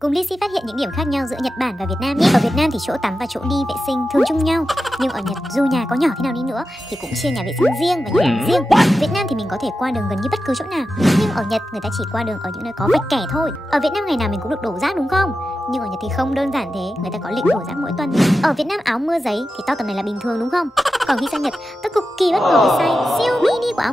Cùng Lisi phát hiện những điểm khác nhau giữa Nhật Bản và Việt Nam nhé. Ở Việt Nam thì chỗ tắm và chỗ đi vệ sinh thường chung nhau, nhưng ở Nhật dù nhà có nhỏ thế nào đi nữa thì cũng chia nhà vệ sinh riêng và nhà riêng. Việt Nam thì mình có thể qua đường gần như bất cứ chỗ nào, nhưng ở Nhật người ta chỉ qua đường ở những nơi có vạch kẻ thôi. Ở Việt Nam ngày nào mình cũng được đổ rác đúng không? Nhưng ở Nhật thì không đơn giản thế, người ta có lịch đổ rác mỗi tuần. Ở Việt Nam áo mưa giấy thì to tầm này là bình thường đúng không? Còn khi sang Nhật, tôi cực kỳ bất ngờ với size siêu mini của áo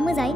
mưa giấy.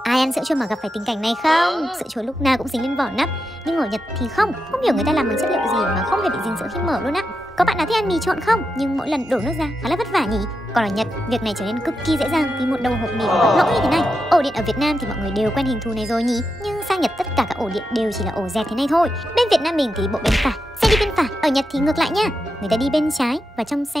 Ai ăn sữa chua mà gặp phải tình cảnh này không? Sữa chua lúc nào cũng dính lên vỏ nắp Nhưng ở Nhật thì không. Không hiểu người ta làm bằng chất liệu gì mà không hề bị dính sữa khi mở luôn á. Có bạn nào thích ăn mì trộn không? Nhưng mỗi lần đổ nước ra khá là vất vả nhỉ? Còn ở Nhật, việc này trở nên cực kỳ dễ dàng Vì một đầu hộp mì có lỗ như thế này. Ổ điện ở Việt Nam thì mọi người đều quen hình thù này rồi nhỉ? Nhưng sang Nhật tất cả các ổ điện đều chỉ là ổ dẹt thế này thôi. Bên Việt Nam mình thì bộ bên phải Xe đi bên phải, ở Nhật thì ngược lại nha. Người ta đi bên trái và trong xe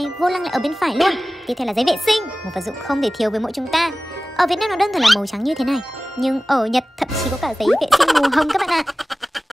vô lăng lại ở bên phải luôn. Tiếp theo là giấy vệ sinh Một vật dụng không thể thiếu với mỗi chúng ta. Ở Việt Nam nó đơn thuần là màu trắng như thế này, Nhưng ở Nhật thậm chí có cả giấy vệ sinh màu hồng các bạn ạ.